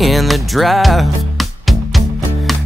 in the drive.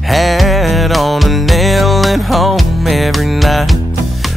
Had on a nail at home every night.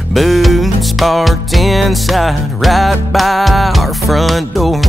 Boots parked inside, right by our front door.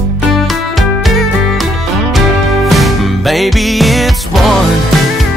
Baby, it's one,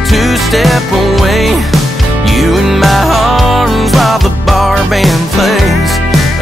two step away. You in my arms while the bar band plays.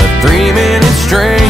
A three minute strain,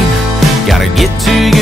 gotta get to you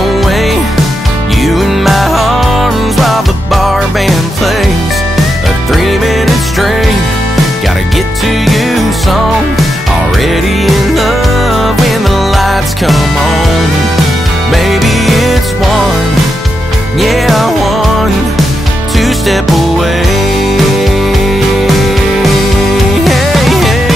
away. You in my arms while the bar band plays. A three minute strain, gotta get to you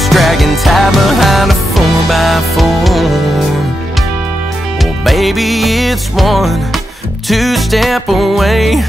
Cans dragging tie behind a four by four. Well, baby, it's one, two step away.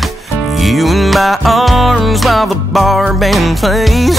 You in my arms while the bar band plays.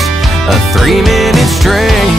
A three minute strain.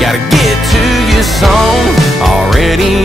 Gotta get to your song. Already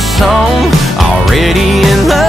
song. Already in love